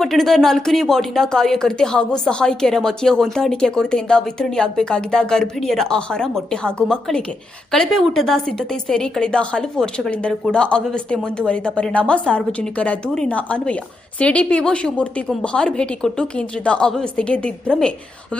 ಪಟ್ಟಣದ ನಾಲ್ಕನೇ ವಾರ್ಡಿನ ಕಾರ್ಯಕರ್ತೆ ಹಾಗೂ ಸಹಾಯಕಿಯರ ಮಧ್ಯೆ ಹೊಂದಾಣಿಕೆ ಕೊರತೆಯಿಂದ ವಿತರಣೆಯಾಗಬೇಕಾಗಿದ್ದ ಗರ್ಭಿಣಿಯರ ಆಹಾರ, ಮೊಟ್ಟೆ ಹಾಗೂ ಮಕ್ಕಳಿಗೆ ಕಳಪೆ ಊಟದ ಸಿದ್ಧತೆ ಸೇರಿ ಕಳೆದ ಹಲವು ವರ್ಷಗಳಿಂದಲೂ ಕೂಡ ಅವ್ಯವಸ್ಥೆ ಮುಂದುವರಿದ ಪರಿಣಾಮ ಸಾರ್ವಜನಿಕರ ದೂರಿನ ಅನ್ವಯ. ಸಿಡಿಪಿಒ ಶಿವಮೂರ್ತಿ ಕುಂಬಾರ್ ಭೇಟಿ ಕೊಟ್ಟು ಕೇಂದ್ರದ ಅವ್ಯವಸ್ಥೆಗೆ ದಿಗ್ಭ್ರಮೆ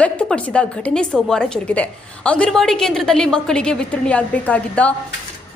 ವ್ಯಕ್ತಪಡಿಸಿದ ಘಟನೆ ಸೋಮವಾರ ಜರುಗಿದೆ. ಅಂಗನವಾಡಿ ಕೇಂದ್ರದಲ್ಲಿ ಮಕ್ಕಳಿಗೆ ವಿತರಣೆಯಾಗಬೇಕಾಗಿದ್ದ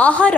ಆಹಾರ,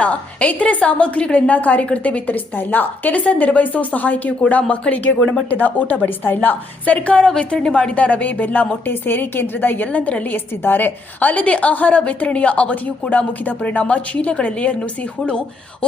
ಇತರೆ ಸಾಮಗ್ರಿಗಳನ್ನ ಕಾರ್ಯಕರ್ತೆ ವಿತರಿಸ್ತಾ ಇಲ್ಲ. ಕೆಲಸ ನಿರ್ವಹಿಸುವ ಸಹಾಯಕಿಯು ಕೂಡ ಮಕ್ಕಳಿಗೆ ಗುಣಮಟ್ಟದ ಊಟ ಬಡಿಸ್ತಾ ಇಲ್ಲ. ಸರ್ಕಾರ ವಿತರಣೆ ಮಾಡಿದ ರವೆ, ಬೆಲ್ಲ, ಮೊಟ್ಟೆ ಸೇರಿ ಕೇಂದ್ರದ ಎಲ್ಲಂದರಲ್ಲಿ ಎಸ್ತಿದ್ದಾರೆ. ಅಲ್ಲದೆ ಆಹಾರ ವಿತರಣೆಯ ಅವಧಿಯೂ ಕೂಡ ಮುಗಿದ ಪರಿಣಾಮ ಚೀಲಗಳಲ್ಲಿ ನುಸಿ ಹುಳು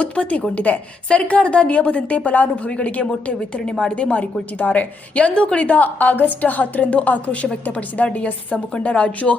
ಉತ್ಪತ್ತಿಗೊಂಡಿದೆ. ಸರ್ಕಾರದ ನಿಯಮದಂತೆ ಫಲಾನುಭವಿಗಳಿಗೆ ಮೊಟ್ಟೆ ವಿತರಣೆ ಮಾಡದೆ ಮಾರಿಕೊಳ್ತಿದ್ದಾರೆ. ಎಂದು ಕಳೆದ ಆಗಸ್ಟ್ ಹತ್ತರಂದು ಆಕ್ರೋಶ ವ್ಯಕ್ತಪಡಿಸಿದ ಡಿಎಸ್ ಮುಖಂಡ ರಾಜು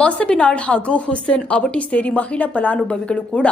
ಮಸಬಿನಾಳ್ ಹಾಗೂ ಹುಸೇನ್ ಅವಟಿ ಸೇರಿ ಮಹಿಳಾ ಫಲಾನುಭವಿಗಳು ಕೂಡ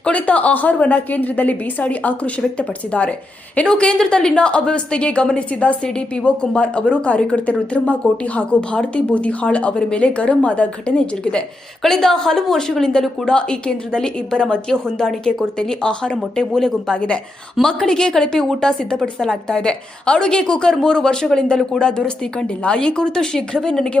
ಕುಳಿತ ಆಹಾರವನ್ನ ಕೇಂದ್ರದಲ್ಲಿ ಬೀಸಾಡಿ ಆಕ್ರೋಶ ವ್ಯಕ್ತಪಡಿಸಿದ್ದಾರೆ. ಇನ್ನು ಕೇಂದ್ರದಲ್ಲಿನ ಅವ್ಯವಸ್ಥೆಗೆ ಗಮನಿಸಿದ ಸಿಡಿಪಿಒ ಕುಮಾರ್ ಅವರು ಕಾರ್ಯಕರ್ತೆ ರುದ್ರಮ್ಮ ಕೋಟಿ ಹಾಗೂ ಭಾರತಿ ಬೂದಿಹಾಳ್ ಅವರ ಮೇಲೆ ಗರಂ ಆದ ಘಟನೆ ಜರುಗಿದೆ. ಕಳೆದ ಹಲವು ವರ್ಷಗಳಿಂದಲೂ ಕೂಡ ಈ ಕೇಂದ್ರದಲ್ಲಿ ಇಬ್ಬರ ಮಧ್ಯೆ ಹೊಂದಾಣಿಕೆ ಕೊರತೆಯಲ್ಲಿ ಆಹಾರ ಮೊಟ್ಟೆ ಮೂಲೆ ಗುಂಪಾಗಿದೆ. ಮಕ್ಕಳಿಗೆ ಕಳಪೆ ಊಟ ಸಿದ್ಧಪಡಿಸಲಾಗ್ತಾ ಇದೆ. ಅಡುಗೆ ಕುಕ್ಕರ್ ಮೂರು ವರ್ಷಗಳಿಂದಲೂ ಕೂಡ ದುರಸ್ತಿ ಕಂಡಿಲ್ಲ. ಈ ಕುರಿತು ಶೀಘ್ರವೇ ನನಗೆ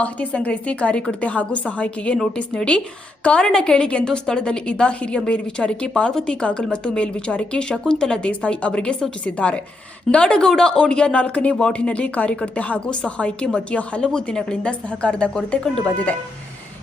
ಮಾಹಿತಿ ಸಂಗ್ರಹಿಸಿ ಕಾರ್ಯಕರ್ತೆ ಹಾಗೂ ಸಹಾಯಕಿಗೆ ನೋಟಿಸ್ ನೀಡಿ ಕಾರಣ ಕೇಳಿ ಎಂದು ಸ್ಥಳದಲ್ಲಿ ಇದ್ದ ಹಿರಿಯ ಮೇಲ್ವಿಚಾರಕಿ ಪಾರ್ವತಿ ಕಾಗಲ್ ಮತ್ತು ಮೇಲ್ವಿಚಾರಕಿ ಶಕುಂತಲಾ ದೇಸಾಯಿ ಅವರಿಗೆ ಸೂಚಿಸಿದ್ದಾರೆ. ನಾಡಗೌಡ ಓಣಿಯ ನಾಲ್ಕನೇ ವಾರ್ಡಿನಲ್ಲಿ ಕಾರ್ಯಕರ್ತೆ ಹಾಗೂ ಸಹಾಯಕಿ ಮಧ್ಯೆ ಹಲವು ದಿನಗಳಿಂದ ಸಹಕಾರದ ಕೊರತೆ ಕಂಡುಬಂದಿದೆ.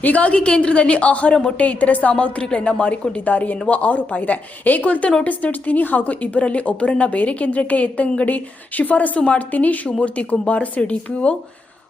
ಹೀಗಾಗಿ ಕೇಂದ್ರದಲ್ಲಿ ಆಹಾರ, ಮೊಟ್ಟೆ, ಇತರ ಸಾಮಗ್ರಿಗಳನ್ನು ಮಾರಿಕೊಂಡಿದ್ದಾರೆ ಎನ್ನುವ ಆರೋಪ ಇದೆ. ಈ ಕುರಿತು ನೋಟಿಸ್ ನೀಡುತ್ತೀನಿ ಹಾಗೂ ಇಬ್ಬರಲ್ಲಿ ಒಬ್ಬರನ್ನ ಬೇರೆ ಕೇಂದ್ರಕ್ಕೆ ಎತ್ತಂಗಡಿ ಶಿಫಾರಸು ಮಾಡ್ತೀನಿ. ಶಿವಮೂರ್ತಿ ಕುಂಬಾರ ಸಿಡಿಪಿಒ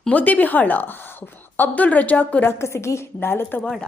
ಮುದ್ದಿಬಿಹಾಳ, ಅಬ್ದುಲ್ ರಜಾಕ್, ರಕ್ಕಸಗಿ, ನಾಲತವಾಡ.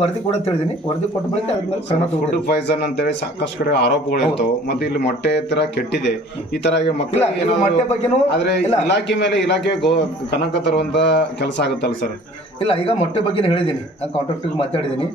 ವರದಿ ಕೂಡ ಅಂತ ಹೇಳಿದೀನಿ. ವರದಿ ಕೊಟ್ಟ ಬಳಿಕ ಅದ್ರ ಮೇಲೆ ಕ್ರಮ ಫುಡ್ ತಗೋತೀನಿ ಪಾಯ್ಸನ್ ಅಂತೇಳಿ ಸಾಕಷ್ಟು ಕಡೆ ಆರೋಪಗಳು ಇರ್ತವೆ. ಮತ್ತೆ ಇಲ್ಲಿ ಮೊಟ್ಟೆ ತರ ಕೆಟ್ಟಿದೆ. ಈ ತರ ಇಲ್ಲ, ಮಕ್ಕಳಿಗೆ ಇದು ಮೊಟ್ಟೆ ಬಗ್ಗೆನೂ ಆದ್ರೆ ಇಲ್ಲ. ಇಲಾಖೆ ಮೇಲೆ ಇಲಾಖೆ ಗೋ ಕನಕ ತರುವಂತ ಕೆಲಸ ಆಗುತ್ತಲ್ಲ ಸರ್? ಇಲ್ಲ ಈಗ ಮೊಟ್ಟೆ ಬಗ್ಗೆ ಹೇಳಿದ್ದೀನಿ ನಾನು ಕಾಂಟ್ರಾಕ್ಟರ್ಗೆ ಮಾತಾಡಿದ್ದೀನಿ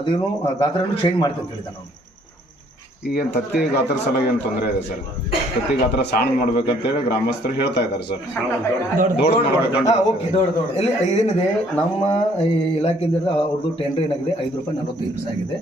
ಅದೇನು ಗಾತ್ರನೂ ಚೇಂಜ್ ಮಾಡ್ತೀನಿ ಅಂತ ಹೇಳಿದ ನಾವು ಈಗ ತತ್ತಿ ಗಾತ್ರ ಸಲುವಾಗಿ ಏನು ತೊಂದರೆ ಇದೆ ಸರ್? ತತ್ತಿ ಗಾತ್ರ ಸಣ್ಣ ಮಾಡ್ಬೇಕಂತೇಳಿ ಗ್ರಾಮಸ್ಥರು ಹೇಳ್ತಾ ಇದ್ದಾರೆ ಸರ್. ದೊಡ್ಡ ಮಾಡ್ಬೇಕಂತ ಇಲ್ಲಿ ಇದೇನಿದೆ ನಮ್ಮ ಈ ಇಲಾಖೆಯಿಂದ ಅವ್ರದ್ದು ಟೆಂಡರ್ ಏನಾಗಿದೆ? ಐದು ರೂಪಾಯಿ ನಲವತ್ತು ಪೈಸೆ ಆಗಿದೆ.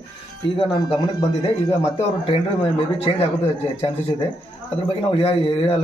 ಈಗ ನಮ್ಮ ಗಮನಕ್ಕೆ ಬಂದಿದೆ ಈಗ ಮತ್ತೆ ಅವರು ಟೆಂಡರ್ ಮೇ ಬಿ ಚೇಂಜ್ ಆಗೋದು ಚಾನ್ಸಸ್ ಇದೆ. ಅದ್ರ ಬಗ್ಗೆ ನಾವು ಏರಿಯಾ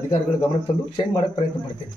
ಅಧಿಕಾರಿಗಳ ಗಮನಕ್ಕೆ ತಂದು ಚೇಂಜ್ ಮಾಡೋಕ್ಕೆ ಪ್ರಯತ್ನ ಮಾಡ್ತೀವಿ?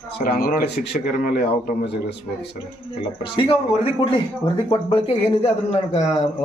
ಸರ್ ಅಂಗನವಾಡಿ ಶಿಕ್ಷಕರ ಮೇಲೆ ಯಾವ ಕ್ರಮ ಜರುಗಿಸಬಹುದು ಸರ್? ಎಲ್ಲ ಪರಿಸ್ಥಿತಿ. ಈಗ ಅವ್ರು ವರದಿ ಕೊಡ್ಲಿ. ವರದಿ ಕೊಟ್ಟ ಬಳಿಕ ಏನಿದೆ ಅದನ್ನ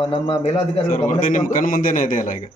ನಮ್ಮ ಮೇಲಾಧಿಕಾರಿ ವರದಿ ಗಮನಕ್ಕೆ ನಿಮ್ಮ ಕಣ್ ಮುಂದೆನೇ ಇದೆ ಅಲ್ಲ ಈಗ?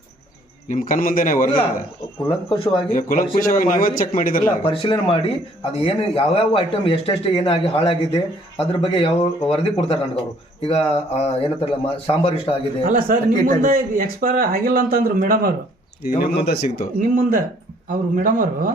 ನಿಮ್ಮ ಕಣ್ ಮುಂದೆನೆ ವರದಿ ಇದೆ? ಕುಲಂಕುಷವಾಗಿ ಈಗ ಕುಲಂಕುಷವಾಗಿ ಪರಿಶೀಲನೆ ನೀವೇ ಮಾಡಿ- check ಮಾಡಿದ್ರಲ್ಲ? ಇಲ್ಲ, ಪರಿಶೀಲನೆ ಮಾಡಿ. ಅದು ಏನು ಯಾವ್ಯಾವ ಐಟಮ್ ಎಷ್ಟೆಷ್ಟು ಏನಾಗಿ ಹಾಳಾಗಿದೆ ಅದ್ರ ಬಗ್ಗೆ ಯಾವ ವರದಿ ಕೊಡ್ತಾರೆ ನನಗೆ ಅವರು. ಈಗ ಆ, ಏನಂತಾರಲ್ಲ ಮ- ಸಾಂಬಾರ್ ಇಷ್ಟ ಆಗಿದೆ ಅಲ್ಲ ಸರ್ ನಿಮ್ಮ ನಿಮ್ ಮುಂದೆ ಎಕ್ಸ್ಪೈರ್ ಆಗಿಲ್ಲ ಅಂತಂದ್ರು ಮೇಡಮ್ ಅವರು. ಈಗ ನಿಮ್ಮ ಮುಂದೆ ಸಿಗ್ತು. ನಿಮ್ಮ ಮುಂದೆ. ಅವ್ರು ಮೇಡಮ್ ಅವರು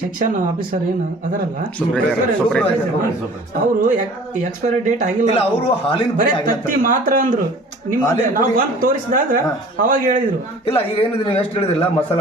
ಸೆಕ್ಷನ್ ಆಫೀಸರ್ ಏನು ಅದರಲ್ಲ? ಅವರು ಎಕ್ಸ್ಪೈರಿ ಡೇಟ್ ಆಗಿಲ್ಲ ಅವರು ಹಾಲಿನ ಬರೀ ತತ್ತಿ ಮಾತ್ರ ಅಂದ್ರು. ನಿಮ್ ಮುಂದೆ ನಾವು ಬಂದು ತೋರಿಸಿದಾಗ ಅವಾಗ ಹೇಳಿದ್ರು. ಇಲ್ಲ ಈಗ ಏನಿದೆ ನೀವು ಎಷ್ಟು ಹೇಳಿದಿಲ್ಲ ಮಸಾಲ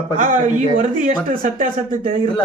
ಈ ವರದಿ ಎಷ್ಟು ಸತ್ಯಾಸತ್ಯತೆ ಇಲ್ಲ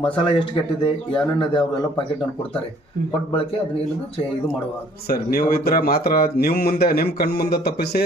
ಮಸಾಲ ಎಷ್ಟು ಕೆಟ್ಟಿದೆ ಏನೇನಿದೆ ಅವರೆಲ್ಲ ಪ್ಯಾಕೆಟ್ ಅನ್ನು ಕೊಡ್ತಾರೆ. ಕೊಟ್ಟ ಬಳಕೆ ಅದನ್ನ ಇದು ಮಾಡುವ ಸರ್ ನೀವು ಇದ್ರೆ ಮಾತ್ರ ನಿಮ್ಮ ಮುಂದೆ ನಿಮ್ಮ ಕಣ್ ಮುಂದೆ ತಪ್ಪಿಸಿ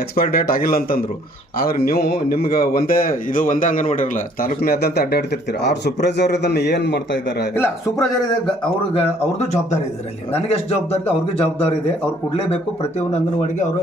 ಎಕ್ಸ್ಪೈರ್ ಡೇಟ್ ಆಗಿಲ್ಲ ಅಂತಂದ್ರು. ಆದ್ರೆ ನೀವು ನಿಮ್ಗೆ ಒಂದೇ ಇದು ಒಂದೇ ಅಂಗನವಾಡಿ ಇರಲ್ಲ ತಾಲೂಕಿನಾದ್ಯಂತ ಅಡ್ಡಾಡ್ತಿರ್ತೀರಿ. ಅವ್ರ ಸೂಪರ್ವೈಸರ್ ಇದನ್ನ ಏನ್ ಮಾಡ್ತಾ ಇದ್ದಾರೆ? ಇಲ್ಲ ಸೂಪರ್ವೈಸರ್ ಇದೆ ಗ- ಅವ್ರಿಗೆ ಅವ್ರದ್ದು ಜವಾಬ್ದಾರಿ ಇದೆ ಇದರಲ್ಲಿ. ನನಗೆ ಎಷ್ಟು ಜವಾಬ್ದಾರಿ ಇದೆ ಅವ್ರಿಗೆ ಜವಾಬ್ದಾರಿ ಇದೆ ಅವ್ರು ಕೊಡ್ಲೇಬೇಕು ಪ್ರತಿಯೊಂದು ಅಂಗನವಾಡಿಗೆ ಅವರು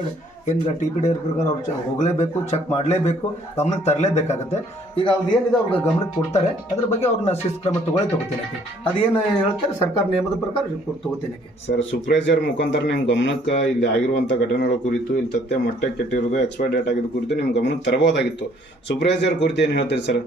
ಏನು ಟಿ ಪಿ ಡಿ ಅವ್ರು ಹೋಗಲೇಬೇಕು ಚೆಕ್ ಮಾಡಲೇಬೇಕು, ಗಮನಕ್ಕೆ ತರಲೇಬೇಕಾಗುತ್ತೆ. ಈಗ ಅವ್ರು ಏನಿದೆ ಅವ್ರಿಗೆ ಗಮನಕ್ಕೆ ಕೊಡ್ತಾರೆ. ಅದ್ರ ಬಗ್ಗೆ ಅವ್ರನ್ನ ಶಿಸ್ತು ಕ್ರಮ ತೊಗೊಳ್ಳಿ ತಗೋತೀನಿ ಅದೇನು ಹೇಳ್ತಾರೆ? ಸರ್ಕಾರ ನಿಯಮದ ಪ್ರಕಾರ ತಗೋತೀನಿ ಸರ್ ಸೂಪರ್ವೈಸರ್ ಮುಖಾಂತರ ನಿಮ್ಮ ಗಮನಕ್ಕೆ ಇಲ್ಲಿ ಆಗಿರುವಂಥ ಘಟನೆಗಳ ಕುರಿತು, ಇಲ್ಲಿ ತತ್ತೆ ಮೊಟ್ಟೆ ಕೆಟ್ಟಿರೋದು ಎಕ್ಸ್ಪೈರ್ ಡೇಟ್ ಆಗಿದ್ದು ಕುರಿತು ನಿಮ್ಮ ಗಮನಕ್ಕೆ ತರಬಹುದಾಗಿತ್ತು. ಸೂಪರ್ವೈಸರ್ ಕುರಿತು ಏನು ಹೇಳ್ತೀರಿ ಸರ್?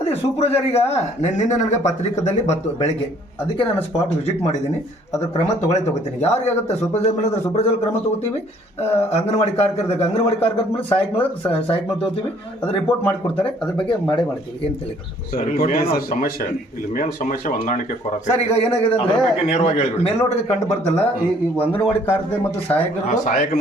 ಅದೇ ಸೂಪರ್ವೈಸರ್ ಈಗ ನೆನ್- ನಿನ್ನೆ ನನಗೆ ಪತ್ರಿಕದಲ್ಲಿ ಬತ್ತು ಬೆಳಿಗ್ಗೆ. ಅದಕ್ಕೆ ನಾನು ಸ್ಪಾಟ್ ವಿಸಿಟ್ ಮಾಡಿದ್ದೀನಿ. ಅದ್ರ ಕ್ರಮ ತೊಗೊಳ್ಳೇ ತಗೋತೀನಿ. ಯಾರಿಗೆ ಆಗುತ್ತೆ ಸೂಪರ್ವೈಸರ್ ಮೇಲೆ ಸೂಪರ್ವೈಸರ್ ಕ್ರಮ ತೊಗೋತೀವಿ? ಆ, ಅಂಗನವಾಡಿ ಕಾರ್ಯಕರ್ತಕ್ಕೆ ಅಂಗನವಾಡಿ ಕಾರ್ಯಕರ್ತ ಮೇಲೆ ಸಹಾಯಕ ಮೇಲೆ ಸಹಾಯಕ ಮೇಲೆ ತಗೋತೀವಿ. ಅದ್ರ ರಿಪೋರ್ಟ್ ಮಾಡಿಕೊಡ್ತಾರೆ. ಅದ್ರ ಬಗ್ಗೆ ಮಾಡೇ ಮಾಡ್ತೀವಿ. ಏನು ತಿಳಿ ಸರ್ ಸಮಸ್ಯೆ ಇಲ್ಲಿ ಮೇನ್ ಸಮಸ್ಯೆ ಹೊಂದಾಣಿಕೆ ಕೊರತೆ. ಸರ್ ಈಗ ಏನಾಗಿದೆ ಅಂದ್ರೆ ಅದ್ರ ಮೇಲ್ನೋಟಕ್ಕೆ ಕಂಡು ಬರ್ತಲ್ಲ. ಈ ಅಂಗನವಾಡಿ ಕಾರ್ಯಕರ್ತ ಮತ್ತು ಸಹಾಯಕರು ಸಹಾಯಕ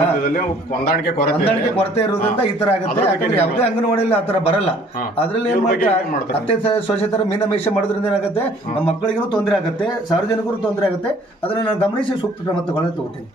ಮಧ್ಯದಲ್ಲಿ ಹೊಂದಾಣಿಕೆ ಕೊರತೆ ಹೊಂದಾಣಿಕೆ ಕೊರತೆ ಇರೋದ್ರಿಂದ ಈ ತರ ಆಗುತ್ತೆ. ಅದ್ರ ಯಾಕಂದ್ರೆ ಯಾವುದೇ ಅಂಗನವಾಡಿಯಲ್ಲಿ ಆ ತರ ಬರಲ್ಲ. ಅದ್ರಲ್ಲಿ ಏನ್ ಮಾಡ್ತಾರೆ? ಏನ್ ಮಾಡ್ತಾರೆ? ಮತ್ತೆ ಸ್ವಚ್ಛತರ ಮೀನಮೇಷ ಮಾಡೋದ್ರಿಂದ ಏನಾಗುತ್ತೆ? ನಮ್ಮ ಮಕ್ಕಳಿಗೂ ತೊಂದರೆ ಆಗುತ್ತೆ ಸಾರ್ವಜನಿಕರು ತೊಂದರೆ ಆಗುತ್ತೆ. ಅದನ್ನ ನಾನು ಗಮನಿಸಿ ಸೂಕ್ತ ಕ್ರಮ ತಗೊಳ್ಳೋದು ತಗೋತೀನಿ.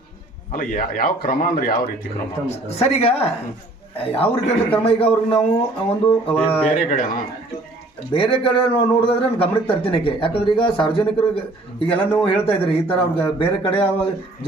ಅಲ್ಲ ಯಾವ ಕ್ರಮ ಅಂದ್ರೆ ಯಾವ ರೀತಿ ಕ್ರಮ? ಸರ್ ಈಗ ಯಾವ ರೀತಿ ಅಂದ್ರೆ ಕ್ರಮ? ಈಗ ಅವ್ರಿಗೆ ನಾವು ಒಂದು ಬೇರೆ ಕಡೆ ಬೇರೆ ಕಡೆ ನಾವು ನೋಡೋದಾದ್ರೆ ನಾನು ಗಮನಕ್ಕೆ ತರ್ತೀನಿ ಯಾಕೆ ಯಾಕಂದ್ರೆ ಈಗ ಸಾರ್ವಜನಿಕರು ಈಗೆಲ್ಲ ನೀವು ಹೇಳ್ತಾ ಇದ್ರಿ ಈ ತರ ಅವ್ರಿಗೆ ಬೇರೆ ಕಡೆ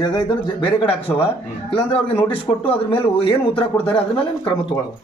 ಜಾಗ ಇದ್ರೆ ಬೇರೆ ಕಡೆ ಹಾಕ್ಸವ? ಇಲ್ಲಾಂದ್ರೆ ಅವ್ರಿಗೆ ನೋಟಿಸ್ ಕೊಟ್ಟು ಅದ್ರ ಮೇಲೆ ಏನು ಉತ್ತರ ಕೊಡ್ತಾರೆ ಅದ್ರ ಮೇಲೆ ಕ್ರಮ ತಗೊಳ್ಳವ?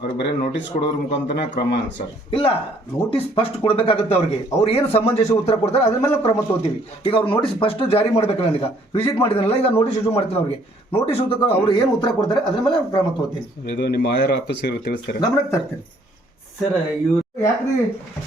ಅವ್ರಿಗೆ ಬರೀ ನೋಟಿಸ್ ಕೊಡೋದ್ರ ಮುಖಾಂತರ ಕ್ರಮ ಅಂತ ಸರ್. ಇಲ್ಲ ನೋಟಿಸ್ ಫಸ್ಟ್ ಕೊಡಬೇಕಾಗುತ್ತೆ ಅವ್ರಿಗೆ. ಅವ್ರು ಏನು ಸಮಂಜಸ ಉತ್ತರ ಕೊಡ್ತಾರೆ ಅದ್ರ ಮೇಲೆ ಕ್ರಮ ತಗೋತೀವಿ. ಈಗ ಅವ್ರು ನೋಟಿಸ್ ಫಸ್ಟ್ ಜಾರಿ ಮಾಡ್ಬೇಕು ನಾನೀಗ ವಿಸಿಟ್ ಮಾಡಿದ್ರಲ್ಲ ಈಗ ನೋಟಿಸ್ ಇಶ್ಯೂ ಮಾಡ್ತೀನಿ ಅವ್ರಿಗೆ. ನೋಟಿಸ್ ಉತ್ತರ ಅವ್ರು ಏನು ಉತ್ತರ ಕೊಡ್ತಾರೆ ಅದ್ರ ಮೇಲೆ ಕ್ರಮ ತಗೋತೀನಿ. ಇದು ನಿಮ್ಮ ಆಯರ್ ಆಫೀಸರ್ ತಿಳಿಸ್ತಾರೆ? ಗಮನಕ್ಕೆ ತರ್ತೀನಿ ಸರ್ ಇವ್ರು ಯಾಕ್ರಿ?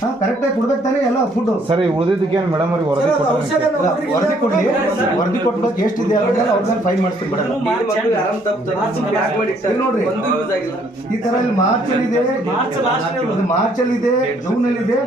ಹಾ ಕರೆಕ್ಟಾಗಿ ಕೊಡ್ಬೇಕು ತಾನೇ ಎಲ್ಲ ಫುಡ್ ಸರಿ ಉಳಿದಿದ್ದಕ್ಕೆ ಏನು ಮೇಡಮ್ ಅವ್ರಿಗೆ ವರದಿ ಕೊಟ್ಟಾರೆ ವರದಿ ಕೊಡ್ಲಿ ವರದಿ ಕೊಟ್ಟು ಎಷ್ಟಿದೆ ಅವ್ರ ಮೇಲೆ ಫೈನ್ ಮಾಡಿಸ್ತೀನಿ ಮೇಡಮ್ ನೋಡ್ರಿ. ಈ ತರ ಇಲ್ಲಿ ಮಾರ್ಚಲ್ಲಿ ಇದೆ. ಇದು ಮಾರ್ಚ್ ಅಲ್ಲಿ ಇದೆ ಜೂನ್ ಅಲ್ಲಿ ಇದೆ.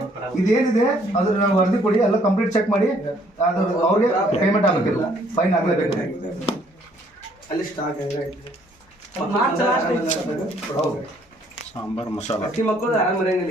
ಇದೇನಿದೆ ಅದ್ರ ನಾವು ವರದಿ ಕೊಡಿ ಎಲ್ಲ ಕಂಪ್ಲೀಟ್ ಚೆಕ್ ಮಾಡಿ. ಅದು ಅವ್ರಿಗೆ ಪೇಮೆಂಟ್ ಆಗಬೇಕಿಲ್ಲ. ಫೈನ್ ಆಗಲೇಬೇಕು. ಅಲ್ಲಿ ಸ್ಟಾಕ್ ಹೌದು. ಸಾಂಬಾರ್ ಮಸಾಲ.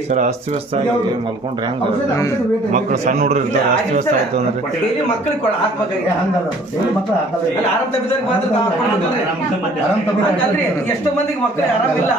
ಸರ್ ಅಸ್ತವ್ಯಸ್ತ ಆಗಿ ಮಲ್ಕೊಂಡ್ರೆ ಹೆಂಗ? ಮಕ್ಕಳು ಸಣ್ಣ ಹುಡುಗರು ಇರ್ತಾರೆ ಅಸ್ತವ್ಯಸ್ತ ಆಯ್ತು ಅಂದ್ರೆ? ಎಷ್ಟೋ ಮಂದಿಗೆ ಮಕ್ಕಳು ಆರಾಮಿಲ್ಲ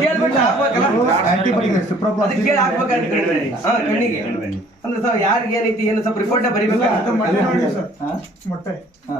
ಕೇಳ್ಬಿಟ್ಟು ಕಣ್ಣಿಗೆ. ಅಂದ್ರೆ ಸರ್ ಯಾರಿಗೆ ಏನೈತಿ ಏನು ಸ್ವಲ್ಪ ರಿಪೋರ್ಟ್ ಬರೀಬೇಕು? ಮೊಟ್ಟೆ ಹಾ.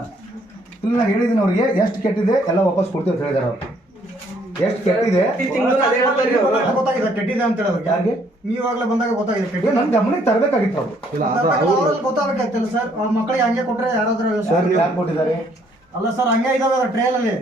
ಇಲ್ಲ ನಾನು ಹೇಳಿದ್ದೀನಿ ಅವ್ರಿಗೆ ಎಷ್ಟು ಕೆಟ್ಟಿದೆ ಎಲ್ಲ ವಾಪಸ್ ಕೊಡ್ತೀವಿ ಅಂತ ಹೇಳಿದಾರೆ ಅವ್ರು. ಎಷ್ಟು ಕೆಟ್ಟಿದೆ ಕೆಟ್ಟಿದೆ ಅಂತ ಹೇಳೋದು ಯಾರಿಗೆ ನೀವಾಗ್ಲೇ ಬಂದಾಗ ಗೊತ್ತಾಗಿದೆ ಕೆಟ್ಟಿದೆ ನನ್ ಗಮನಕ್ಕೆ ತರಬೇಕಾಗಿತ್ತು ಅವ್ರು ಇಲ್ಲ ಅವ್ರಲ್ಲಿ ಗೊತ್ತಾಗಬೇಕಾಗ್ತಿಲ್ಲ ಸರ್ ಆ ಮಕ್ಕಳಿಗೆ ಹಂಗೆ ಕೊಟ್ರೆ ಯಾರಾದ್ರೂ ಸರ್ ಯಾಕೆ ಕೊಟ್ಟಿದ್ದಾರೆ ಅಲ್ಲ ಸರ್ ಹಂಗೆ ಇದಾವೆ ಟ್ರೇಲ್ ಅಲ್ಲಿ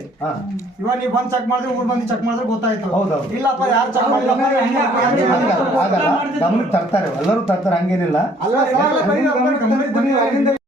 ಇವಾಗ ನೀವು ಬಂದ್ ಚೆಕ್ ಮಾಡಿದ್ರೆ ಊರ್ ಬಂದು ಚೆಕ್ ಮಾಡಿದ್ರೆ ಗೊತ್ತಾಯ್ತು ಹೌದೌದು. ಇಲ್ಲಪ್ಪ ಯಾರು ಚೆಕ್ ಮಾಡಿಲ್ಲ ತರ್ತಾರೆ ಎಲ್ಲರೂ ತರ್ತಾರೆ ಹಂಗೇನಿಲ್ಲ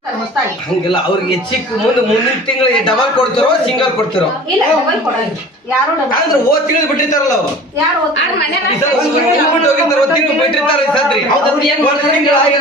ಹಂಗಿಲ್ಲ ಅವ್ರಿಗೆ ಚಿಕ್ಕ ಮುಂದೆ ಮುಂದಿನ ತಿಂಗಳು ಡಬಲ್ ಕೊಡ್ತಿರೋ ಸಿಂಗಲ್ ಕೊಡ್ತಿರೋ? ಇಲ್ಲ ಡಬಲ್ ಕೊಡಲ್ಲ ಯಾರು ಡಬಲ್ ಅಂದ್ರೆ ಓದ್ ತಿಂಗಳು ಬಿಟ್ಟಿರ್ತಾರಲ್ಲ ಅವ್ರು. ಯಾರು ಅವ್ರ ತಿಂಗಳು ಬಿಟ್ಟು ಹೋಗಿರ್ತಾರೆ ಒಂದ್ ತಿಂಗಳು ಬಿಟ್ಟಿರ್ತಾರೆ ಒಂದ್ ತಿಂಗಳು ಏನ್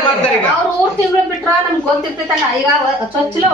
ಮಾಡ್ತಾರೆ ಈಗ? ಅವ್ರು ಊರ್ ತಿಂಗಳು ಬಿಟ್ರ ನಮ್ಗೆ ಗೊತ್ತಿರ್ತೈತಲ್ಲ ಈಗ ಚೊಚ್ಚಲ.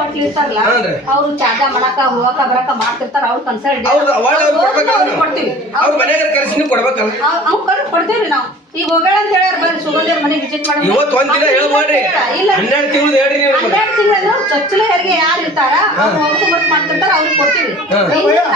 ಅವ್ರು ಚಾದ ಮಾಡಕ ಹೋಗಕ ಬರಕ ಮಾಡ್ತಿರ್ತಾರ ಅವ್ರು ಕನ್ಸಲ್ಟ್ ಅವ್ರು ಅವ್ರು ಕೊಡ್ಬೇಕಲ್ಲ ಕೊಡ್ತೀವಿ. ಅವ್ರ ಮನೆಯಾಗ ಕರೆಸಿ ನೀವು ಕೊಡ್ಬೇಕಲ್ಲ. ಅವ್ರು ಕೊಡ್ತೀವಿ ನಾವು. ಈಗ ಹೋಗ್ಯಾಳ ಅಂತ ಹೇಳ್ಯಾರ ಬರ್ರಿ ಮನೆ ವಿಸಿಟ್ ಮಾಡಿ ಇವತ್ತು ಒಂದ್ ದಿನ ಹೇಳ ಮಾಡ್ರಿ. ಇಲ್ಲ. ಹನ್ನೆರಡು ತಿಂಗಳು ಹೇಳ್ರಿ ನೀವು ನಮ್ಗೆ. ಹನ್ನೆರಡು ತಿಂಗಳು ಚೊಚ್ಚಲ ಹೆರಿಗೆ ಯಾರು ಇರ್ತಾರ ಅವ್ರು ಹೋಗ್ತು ಬರ್ತು ಮಾಡ್ತಿರ್ತಾರ ಅವ್ರಿಗೆ ಕೊಡ್ತೀವಿ.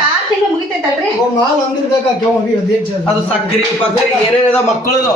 ಆರು ತಿಂಗಳು ಮುಗಿತೈತಲ್ರಿ? ಅದು ಸಕ್ರಿ ಪಕ್ರಿ ಏನೇನಿದ ಮಕ್ಕಳದು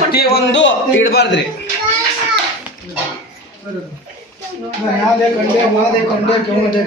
ಪ್ರತಿ ಒಂದು ಇಡಬಾರ್ದ್ರಿ. ಕಂಡೆ ಮಾದೇ ಕಂಡೆ ಕ್ಯೋ ಅದೇ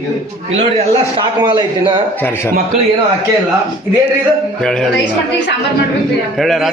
ಇಲ್ಲಿ ನೋಡ್ರಿ ಎಲ್ಲಾ ಸ್ಟಾಕ್ ಮಾಲ್ ಐತಿನ. ಮಕ್ಕಳಿಗೆ ಏನೋ ಹಾಕೇ ಇಲ್ಲ. ಇದೇನ್ರಿ ಇದು? ರೈಸ್ ಮಾಡ್ತೀವಿ ಸಾಂಬಾರ್ ಮಾಡ್ಬೇಕ್ರಿ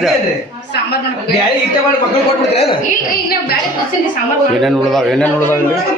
ಇದೇನ್ರಿ? ಸಾಂಬಾರ್ ಮಾಡ್ಬೇಕು ಬ್ಯಾಳಿ ಇಟ್ಟ ಮಾಡಿ ಮಕ್ಕಳು ಕೊಟ್ಬಿಡ್ತೀರೇನ ಇಲ್ರಿ ಇನ್ನ ಬ್ಯಾಳೆ ಕುದಿಸಿನಿ ಸಾಂಬಾರ್ ಮಾಡ್ಬೇಕು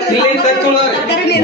ಇಲ್ಲಿ? ತತ್ತಿ ಉಳ್ದಾವ್ರಿ.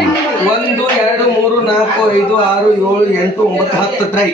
ಒಂದು ಎರಡು ಮೂರು ನಾಲ್ಕು ಐದು ಆರು ಏಳು ಎಂಟು ಒಂಬತ್ತು ಹತ್ತು ಟ್ರೈ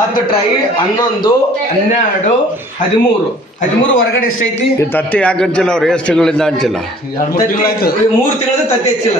ಹತ್ತು ಟ್ರೈ ಹನ್ನೊಂದು ಹನ್ನೆರಡು ಹದಿಮೂರು. ಹದಿಮೂರು ಹೊರಗಡೆ ಎಷ್ಟೈತಿ? ತತ್ತಿ ಯಾಕೆ ಹಂಚಿಲ್ಲ ಅವ್ರು? ಎಷ್ಟು ತಿಂಗಳಿಂದ ಹಂಚಿಲ್ಲ? ಮೂರು ತಿಂಗಳ ತತ್ತಿ ಹೆಚ್ಚಿಲ್ಲ.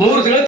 ಮೂರು ತಿಂಗಳು